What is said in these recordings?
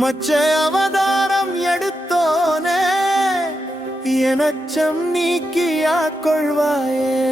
மச்சை அவதாரம் எடுத்தோனே எனச்சம் நீக்கியா கொள்வாயே.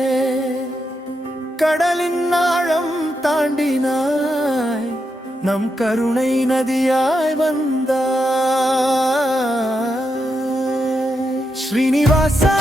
கடலின் ஆழம் தாண்டினாய் நம் கருணை நதியாய் வந்தாய். ஸ்ரீனிவாசா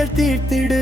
தீமைகள் தீர்த்திடு.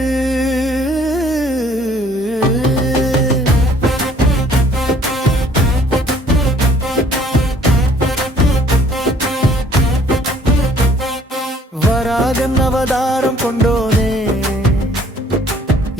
வராகன் அவதாரம் கொண்டோனே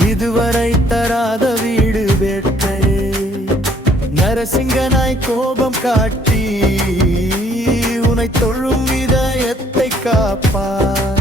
இதுவரை தராத வீடு வேட்டை நரசிங்கனாய் கோபம் காட்டி உனை தொழும் இதயத்தை காப்பாய்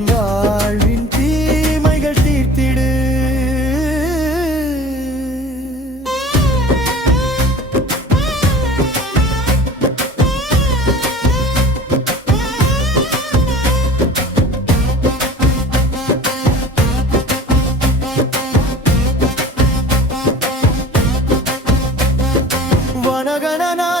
ಗಣಗಣನಾ